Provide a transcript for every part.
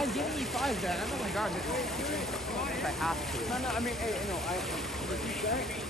I'm giving you five, Dan. Oh I'm not gonna guard. If I have to. No, no, I mean, hey, no, I.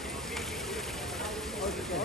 Like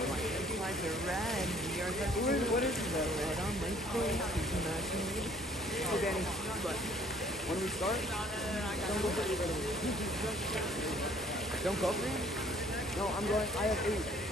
What is, the red on my face is nothing. So, Danny, but when we start, don't go for away. Don't go for him? No, I'm going, I have eight.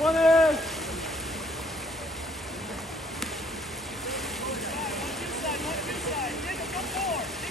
20.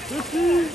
Fifty.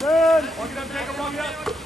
Ten. Walk it up, Jacob. Walk it up.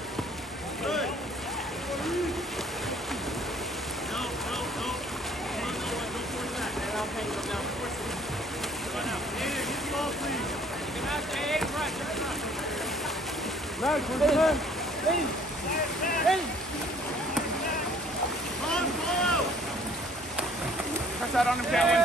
That on him, Canyon.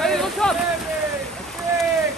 Hey, look up! Hey,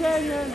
Canyon!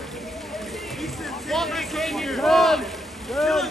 Walk it, Canyon. Good! Good!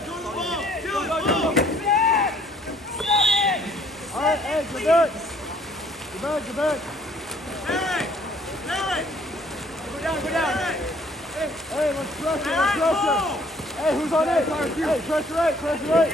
Alright, hey, go back! Go back, go back! Go down, go down! Hey, let's pressure, let's pressure! Hey, who's on it? Hey, pressure right, pressure right!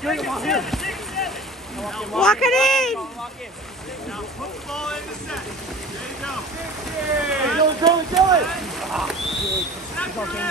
Get him on here! Walk it in! Now put the ball in the set. Come!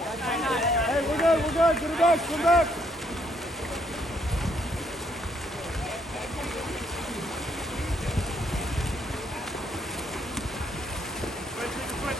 Hey, we're good, we're good, get it back, come back!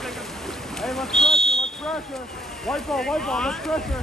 Hey, let's pressure, let's pressure! White ball, white ball, let's pressure!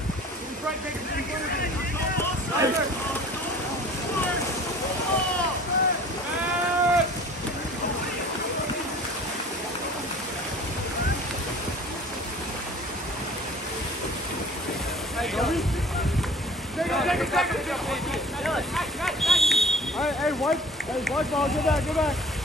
Hey, hey, white, hey, white ball, get back, get back!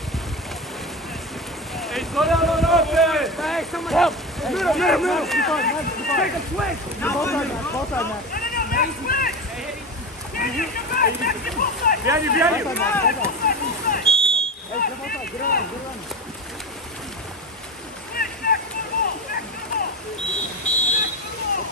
Hey, slow down on offense. Hey, someone help! Hey, middle, middle, middle! You're fine, Max, you're fine. Take a switch! You're both side, Max, both side, Max. Behind you, behind you. Both side, Max, both side. Hey, get both side, get around, get around.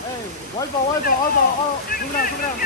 Hey, white ball, white ball, all ball, all, move it out, move it out.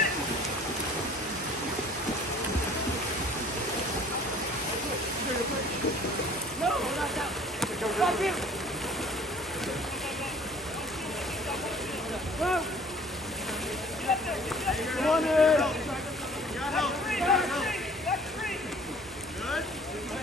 Come on in.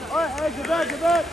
All right, hey, get back, get back.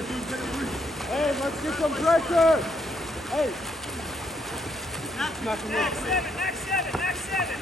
Hey, let's get some pressure. Hey, Next seven, next seven, next seven.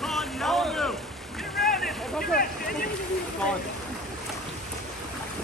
Con, you know. Get around him. Get back, Daniel.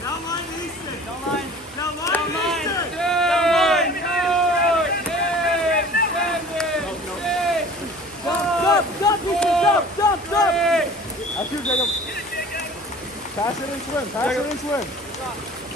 Down line Easton. Down line. Down line Easton. Down line. Stop, stop, stop, stop, stop. That's you, Jacob. Pass it and swim, pass it and swim.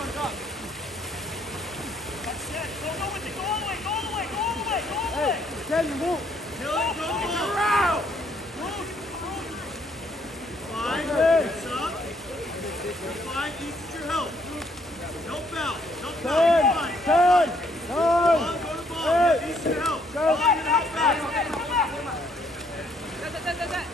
Hey.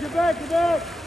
Get back, get back.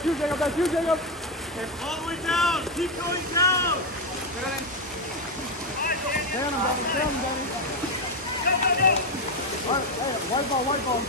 That's you, Jacob, that's you, Jacob. All the way down. Keep going down. Stay on him, Danny, on him, Danny. All right, hey, white ball, white ball.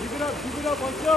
Keep it up, keep it up, let's go.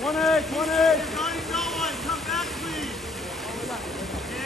One eight, one eight. Johnny, no one. Come back, please.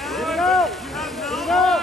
Get it out. You have Get no it out.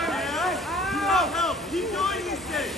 You have help. Keep going, Easton.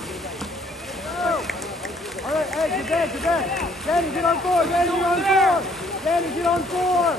All right, hey, get back, get back. Danny, get on four. Danny, get on four. Danny, get on four.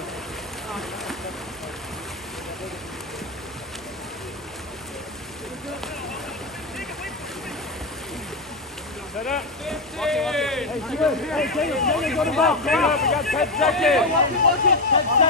Hey, Jacob, hey, Jacob, Jacob, go to box. Jacob, we got 10 seconds.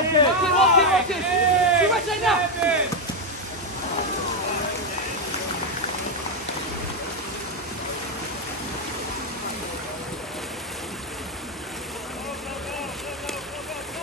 10 seconds.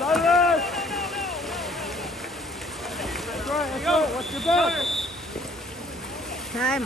Cyrus! That's right, that's right. Let's get back. Time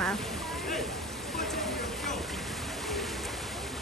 out.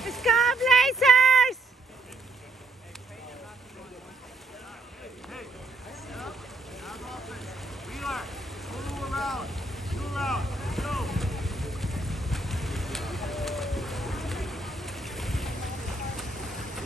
Let's go, Blazers!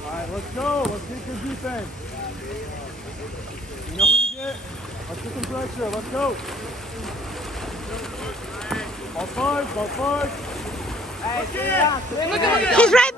All right, let's go. Let's get good defense. You know who to get? Let's get some pressure. Let's go. Ball five, ball five. He's right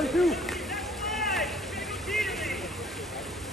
22.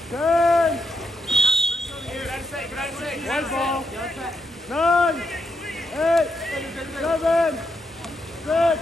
10. One. Nine. Eight. Seven. Six.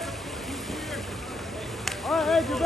All right, you're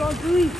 on three?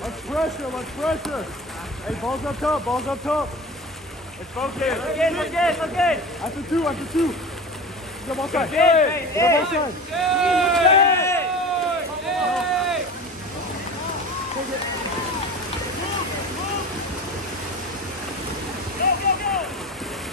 Let's pressure, let's pressure. Hey, ball's up top, ball's up top. Let's focus. Look in, look in, look in. After two, after two. Get up outside. Hey, get up outside.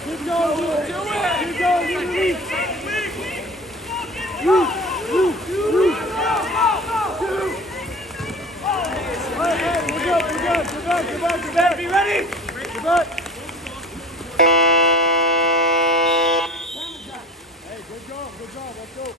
Keep going, Will. Keep going, you release.